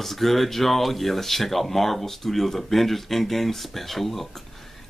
What's good, y'all? Yeah, let's check out Marvel Studios Avengers Endgame special look.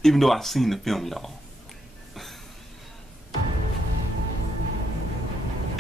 Even though I've seen the film, y'all.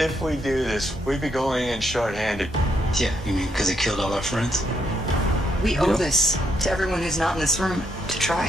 If we do this, we'd be going in short-handed. Yeah, you mean because he killed all our friends? We owe Yep. this to everyone who's not in this room to try.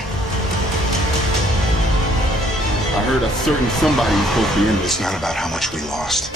I heard a certain somebody is supposed to be in this It's not about how much we lost.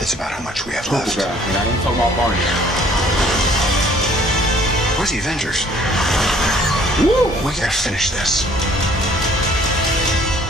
It's about how much we have purple left. guy, and I ain't talking about Barney. Where's the Avengers? Woo! We gotta finish this.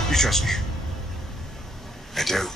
You trust me? I do.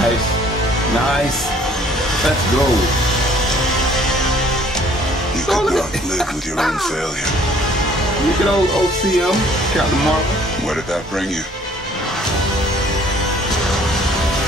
Nice, nice. Let's go. You Oh, could not live with your own failure. Look at old OCM, Captain Marvel. Where did that bring you?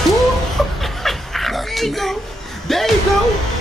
Woo! Back There to you me. go. There you go.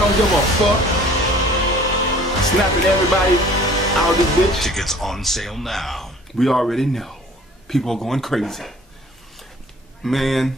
I don't give a fuck. Snapping everybody out of this bitch. Tickets on sale now. We already know. People are going crazy. Man.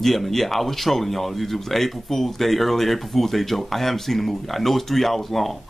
Yeah, man. Yeah, I was trolling y'all. It was April Fool's Day, early April Fool's Day joke. I haven't seen the movie. I know it's three hours long.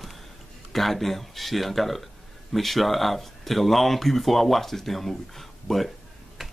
Goddamn. Shit, I gotta make sure I, I take a long pee before I watch this damn movie. But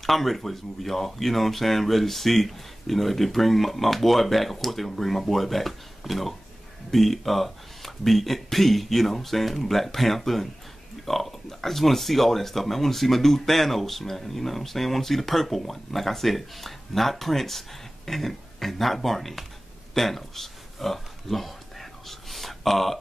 I'm ready for this movie, y'all. You know what I'm saying? Ready to see, you know, if they bring my, my boy back. Of course they're gonna bring my boy back. You know, be uh, be P. You know what I'm saying? Black Panther and. Uh, I just want to see all that stuff, man. I want to see my dude Thanos, man. You know what I'm saying? I want to see the purple one. Like I said, not Prince and and not Barney. Thanos. Uh, Lord Thanos. Uh,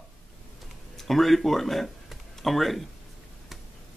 I'm ready for it, man. I'm ready.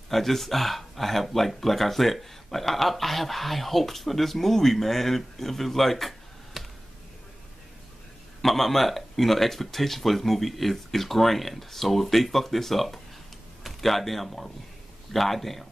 I just ah, I have like like I said, like I I, have high hopes for this movie, man. If, it's like my, my my you know expectation for this movie is is grand. So if they fuck this up, goddamn Marvel, goddamn.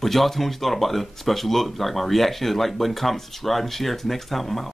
But y'all tell me what you thought about the special look. Like my reaction, like button, comment, subscribe, and share. Till next time, I'm out.